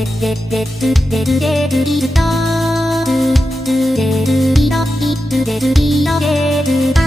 でてでつでるでるりるとつでるいろいつでるいろでる